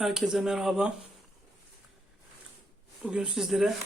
Herkese merhaba. Bugün sizlere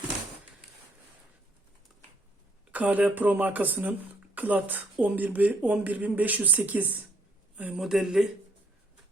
KL Pro markasının Klat 11 11508 e, modelli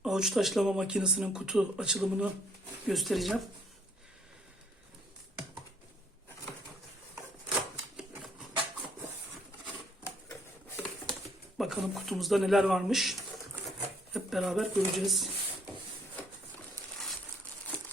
avuç taşlama makinesinin kutu açılımını göstereceğim. Bakalım kutumuzda neler varmış. Hep beraber göreceğiz.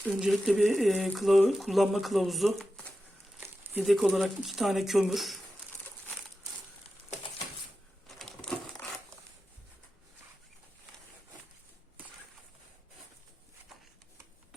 Öncelikle bir e, kılavu- kullanma kılavuzu. Yedek olarak iki tane kömür.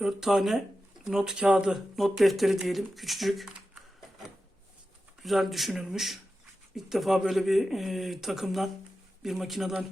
Dört tane not kağıdı, not defteri diyelim. Küçücük. Güzel düşünülmüş. İlk defa böyle bir e, takımdan, bir makineden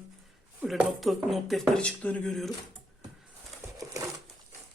böyle not, not defteri çıktığını görüyorum.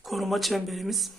Koruma çemberimiz.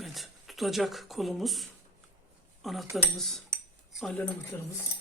Evet, tutacak kolumuz, anahtarımız, aylan anahtarımız.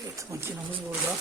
Evet, makinamız burada.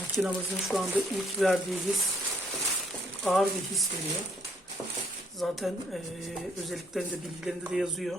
Makinamızın şu anda ilk verdiği his ağır bir his veriyor. Zaten eee özelliklerinde, bilgilerinde de yazıyor.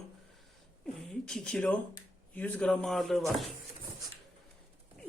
Eee, 2 kilo 100 gram ağırlığı var.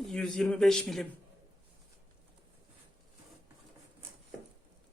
125 milim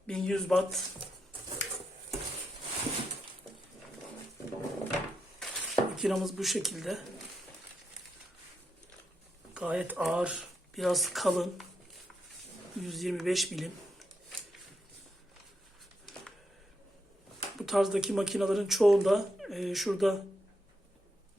1100 watt Makinamız bu şekilde. Gayet ağır, biraz kalın. 125 milim. Bu tarzdaki makinelerin çoğunda e, şurada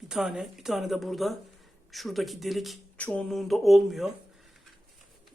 bir tane, bir tane de burada. Şuradaki delik çoğunluğunda olmuyor.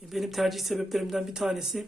E, Benim tercih sebeplerimden bir tanesi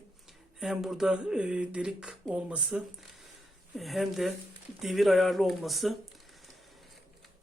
hem burada e, delik olması e, hem de devir ayarlı olması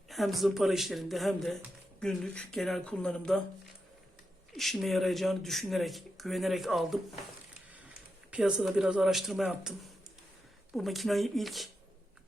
hem zımpara işlerinde hem de günlük genel kullanımda işime yarayacağını düşünerek, güvenerek aldım. Piyasada biraz araştırma yaptım. Bu makineyi ilk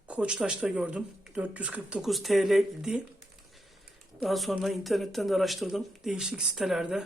Koçtaş'ta gördüm. 449 TL idi. Daha sonra internetten de araştırdım. Değişik sitelerde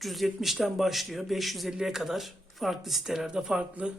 370'ten başlıyor. 550'ye kadar farklı sitelerde farklı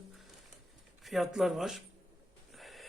fiyatlar var.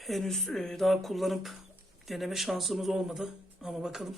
Henüz e, daha kullanıp deneme şansımız olmadı. Ama bakalım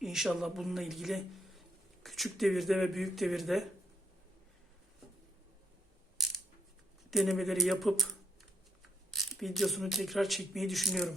inşallah bununla ilgili küçük devirde ve büyük devirde denemeleri yapıp videosunu tekrar çekmeyi düşünüyorum.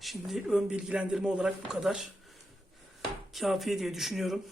Şimdi ön bilgilendirme olarak bu kadar kafi diye düşünüyorum.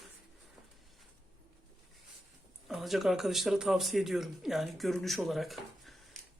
Alacak arkadaşlara tavsiye ediyorum. Yani görünüş olarak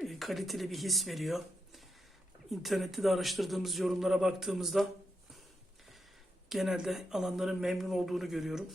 e, kaliteli bir his veriyor. İnternette de araştırdığımız yorumlara baktığımızda genelde alanların memnun olduğunu görüyorum.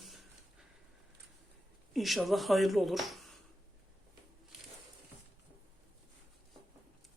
İnşallah hayırlı olur.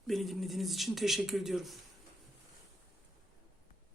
Beni dinlediğiniz için teşekkür ediyorum.